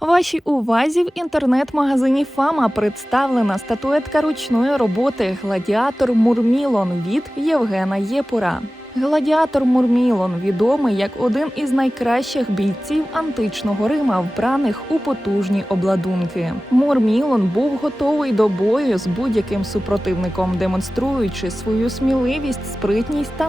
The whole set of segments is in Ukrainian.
Вашій увазі в інтернет-магазині Фама представлена статуетка ручної роботи Гладіатор Мурмілон від Євгена Єпура. Гладіатор Мурмілон відомий як один із найкращих бійців античного Рима, вбраних у потужні обладунки. Мурмілон був готовий до бою з будь-яким супротивником, демонструючи свою сміливість, спритність та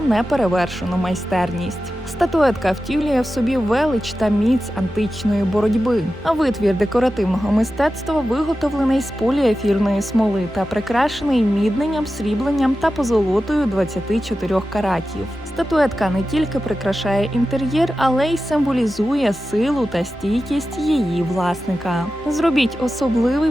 неперевершену майстерність. Статуетка втілює в собі велич та міць античної боротьби. А витвір декоративного мистецтва виготовлений з поліефірної смоли та прикрашений мідненням, срібленням та позолотою 24 каратів. Статуетка не тільки прикрашає інтер'єр, але й символізує силу та стійкість її власника. Зробіть особливий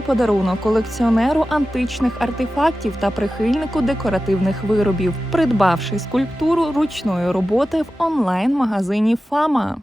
подарунок колекціонеру античних артефактів та прихильнику декоративних виробів, придбавши скульптуру ручної роботи в онлайн-магазині Фама.